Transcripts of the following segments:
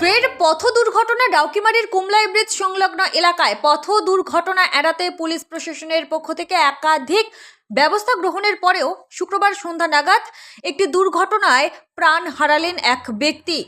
ফের পথ দুর্ঘটনা ডাউকিমারির কুমলাই ব্রিজ সংলগ্ন এলাকায় পথ দুর্ঘটনা এড়াতে পুলিশ প্রশাসনের পক্ষ থেকে একাধিক ব্যবস্থা গ্রহণের পরেও শুক্রবার সন্ধ্যা নাগাদ একটি দুর্ঘটনায় প্রাণ হারালেন এক ব্যক্তি।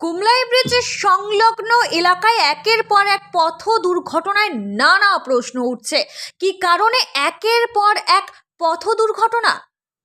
কুমলাই ব্রিজের সংলগ্ন এলাকায় একের পর এক পথ দুর্ঘটনায় নানা প্রশ্ন উঠছে। কি কারণে একের পর এক পথ দুর্ঘটনা?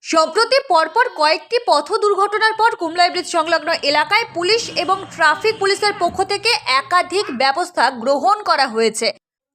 সম্প্রতি পরপর কয়েকটি পথ দুর্ঘটনার পর কুমলাই ব্রিজ সংলগ্ন এলাকায় পুলিশ এবং ট্রাফিক পুলিশের পক্ষ থেকে একাধিক ব্যবস্থা গ্রহণ করা হয়েছে।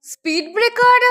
স্পিড ব্রেকার,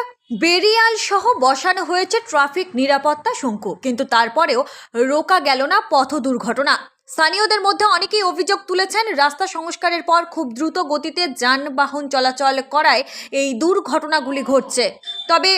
বেরিয়াল সহ বসানো হয়েছে ট্রাফিক নিরাপত্তা শঙ্কু। কিন্তু তারপরেও রোকা গেল না পথ দুর্ঘটনা। স্থানীয়দের মধ্যে অনেকেই অভিযোগ তুলেছেন, রাস্তা সংস্কারের পর খুব দ্রুত গতিতে যানবাহন চলাচল করায় এই দুর্ঘটনাগুলি ঘটছে। তবে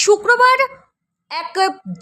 শুক্রবার এক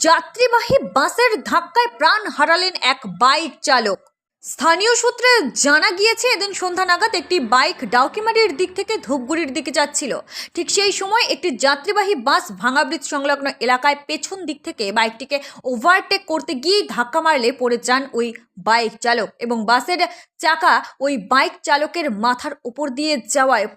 যাত্রীবাহী বাসের ধাক্কায় প্রাণ হারালেন এক বাইক চালক। স্থানীয় সূত্রে জানা গিয়েছে, এদিন সন্ধ্যা নাগাদ একটি বাইক ডাউকিমারির দিক থেকে ধূপগুড়ির দিকে যাচ্ছিল। ঠিক সেই সময় একটি যাত্রীবাহী বাস ভাঙা ব্রিজ সংলগ্ন এলাকায় পেছন দিক থেকে বাইকটিকে ওভারটেক করতে গিয়ে ধাক্কা মারলে পড়ে যান ওই বাইক চালক এবং বাসের চাকা ওই বাইক চালকের মাথার উপর দিয়ে যাওয়ায়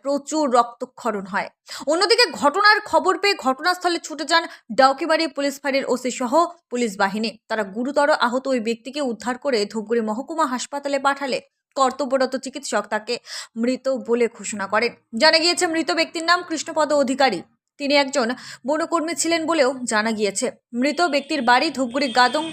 প্রচুর রক্তক্ষরণ হয়। অন্যদিকে ঘটনার খবর পেয়ে ঘটনাস্থলে ছুটে যান ডাউকিবাড়ি পুলিশ ফাঁড়ির ওসি সহ পুলিশ বাহিনী। তারা গুরুতর আহত ওই ব্যক্তিকে উদ্ধার করে ধূপগুড়ি মহকুমা হাসপাতালে পাঠালে। কর্তব্যরত চিকিৎসক তাকে মৃত বলে ঘোষণা করেন। জানা গিয়েছে, মৃত ব্যক্তির নাম কৃষ্ণপদ অধিকারী। তিনি একজন বনকর্মী ছিলেন বলেও জানা গিয়েছে। মৃত ব্যক্তির বাড়ি ধূপগুড়ি গাদং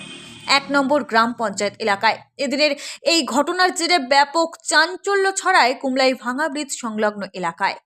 এক নম্বর গ্রাম পঞ্চায়েত এলাকায়। এদিনের এই ঘটনার জেরে ব্যাপক চাঞ্চল্য ছড়ায় কুমলাই ভাঙা ব্রিজ সংলগ্ন এলাকায়।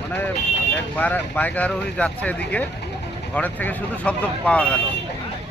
মানে একবার বাইক আরোহী যাচ্ছে এদিকে। ঘরের থেকে শুধু শব্দ পাওয়া গেল।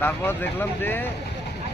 তারপর দেখলাম যে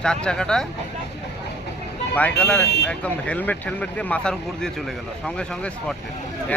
চার চাকাটা বাইকওয়ালার একদম হেলমেট হেলমেট দিয়ে মাথার উপর দিয়ে চলে গেল। সঙ্গে সঙ্গে স্পট।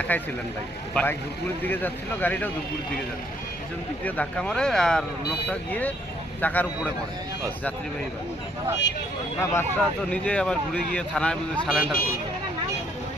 একাই ছিলেন বাইক। বাইক দিকে যাচ্ছিল, গাড়িটাও ধূপগুড়ির দিকে যাচ্ছে। পিছন দিক দিয়ে ধাক্কা মারে আর লোকটা গিয়ে চাকার উপরে পড়ে যাত্রীবাহী বাস না বাসটা তো নিজে আবার ঘুরে গিয়ে থানায় বুঝে সালেন্ডার করল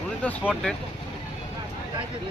উনি তো স্পট ডেট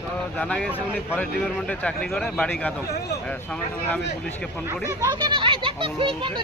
তো জানা গেছে উনি ফরেস্ট ডিপার্টমেন্টে চাকরি করে বাড়ি এর সঙ্গে সঙ্গে আমি পুলিশকে ফোন করি। অমলবাবুকে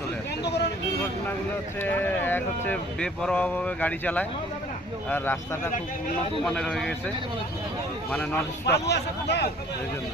চলে আসে। দুর্ঘটনাগুলো হচ্ছে এক হচ্ছে বেপরোয়াভাবে গাড়ি চালায় আর রাস্তাটা খুব উন্নত মানের হয়ে গেছে। মানে নন স্টপ এই জন্য।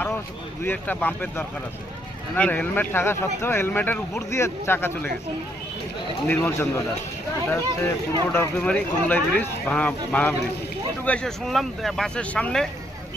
আরও দুই একটা বাম্পের দরকার আছে। এনার হেলমেট থাকা সত্ত্বেও হেলমেটের উপর দিয়ে চাকা চলে গেছে। নির্মল চন্দ্র দাস। এটা হচ্ছে পূর্ব ডকুমারি কুমলাই ব্রিজ ভাঙা ভাঙা ব্রিজ। একটু এসে শুনলাম বাসের সামনে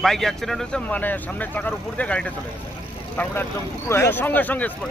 বাইক অ্যাক্সিডেন্ট হয়েছে মানে সামনের চাকার উপর দিয়ে গাড়িটা চলে গেছে। তারপরে একদম কুকুর হয়ে সঙ্গে সঙ্গে স্পট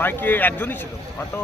বাইকে একজনই ছিল হয়তো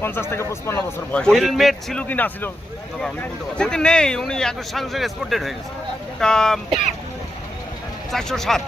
পঞ্চাশ থেকে পঁচপান্ন বছর বয়স। হেলমেট ছিল কি না ছিল দাদা বলতে পারছি যদি নেই উনি একদম সঙ্গে সঙ্গে স্পট ডেড হয়ে গেছে। চারশো সাত।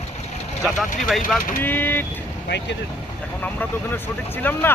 যা যাত্রীবাহী বাস ঠিক বাইকের এখন আমরা তো ওখানে সঠিক ছিলাম না।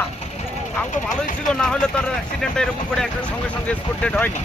তাও তো ভালোই ছিল না হলে তার অ্যাক্সিডেন্টটা এরকম করে একটা সঙ্গে সঙ্গে স্পট ডেড হয়নি।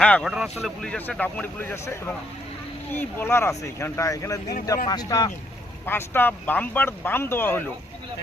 হ্যাঁ ঘটনাস্থলে পুলিশ আসছে ডাকুমারি পুলিশ আসছে এবং কি বলার আছে এখানটা? এখানে তিনটা পাঁচটা পাঁচটা বাম্পার বাম দেওয়া হলো।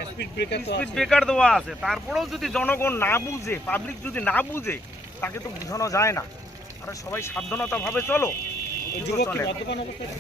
স্পিড ব্রেকার দেওয়া আছে। তারপরেও যদি জনগণ না বুঝে পাবলিক যদি না বুঝে তাকে তো বোঝানো যায় না। আরে সবাই সাবধানতা ভাবে চলো চলে।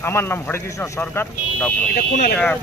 আমার নাম হরেকৃষ্ণ সরকার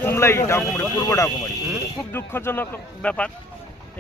কুমলাই ডাকুমারি পূর্ব ডাকুমারি। খুব দুঃখজনক ব্যাপার।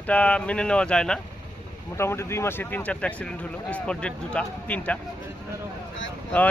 এটা মেনে নেওয়া যায় না। মোটামুটি দুই মাসে তিন চারটা অ্যাক্সিডেন্ট হলো। স্পট ডেট দুটা তিনটা।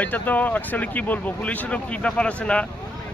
এটা তো অ্যাকচুয়ালি কি বলব? পুলিশেরও কি ব্যাপার আছে না?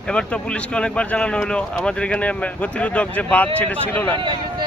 এবার তো পুলিশকে অনেকবার জানানো হলো। আমাদের এখানে গতিরোধক যে বাদ সেটা ছিল না।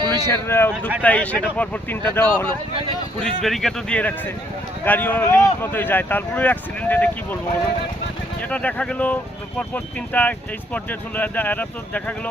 পুলিশের উদ্যোগটাই সেটা পরপর তিনটা দেওয়া হলো। পুলিশ ব্যারিকেডও দিয়ে রাখছে। গাড়িও লিমিট মতোই যায়। তারপরেও অ্যাক্সিডেন্ট এটা কী বলব বলুন? এটা দেখা গেল পরপর তিনটা স্পট ডেট হলো। এরা তো দেখা গেল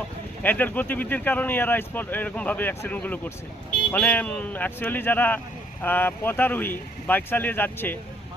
এদের গতিবিধির কারণে এরা স্পট এরকমভাবে অ্যাক্সিডেন্টগুলো করছে। মানে অ্যাকচুয়ালি যারা পথারোহী বাইক চালিয়ে যাচ্ছে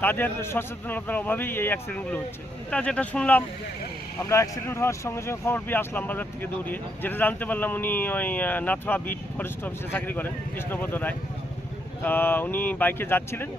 তাদের সচেতনতার অভাবেই এই অ্যাক্সিডেন্টগুলো হচ্ছে। তা যেটা শুনলাম, আমরা অ্যাক্সিডেন্ট হওয়ার সঙ্গে সঙ্গে খবর পেয়ে আসলাম বাজার থেকে দৌড়িয়ে। যেটা জানতে পারলাম উনি ওই নাথুয়া বিট ফরেস্ট অফিসে চাকরি করেন কৃষ্ণপদ রায়। উনি বাইকে যাচ্ছিলেন।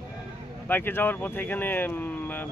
বাইকে যাওয়ার পথে এখানে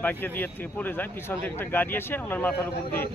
বাইকে দিয়ে থেকে পড়ে যায়। পিছন থেকে একটা গাড়ি এসে ওনার মাথার উপর দিয়ে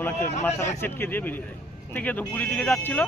ওনাকে মাথাটা চেটকে দিয়ে বেরিয়ে যায়। থেকে ধুপগুড়ির দিকে যাচ্ছিল।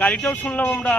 গাড়িটাও শুনলাম আমরা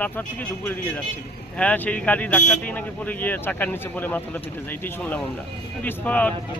নাথুয়ার থেকে ধুপগুড়ি দিকে যাচ্ছিল। হ্যাঁ সেই গাড়ি ধাক্কাতেই নাকি পড়ে গিয়ে চাকার নিচে পড়ে মাথাটা ফেটে যায়, এটাই শুনলাম আমরা।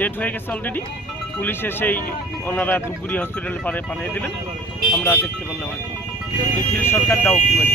ডেট হয়ে গেছে অলরেডি পুলিশে সেই ওনারা ধূপগুড়ি হসপিটালে পারে পাঠিয়ে দিলেন। আমরা দেখতে পারলাম আর কি। নিখিল সরকার ডাউকুমেন্ট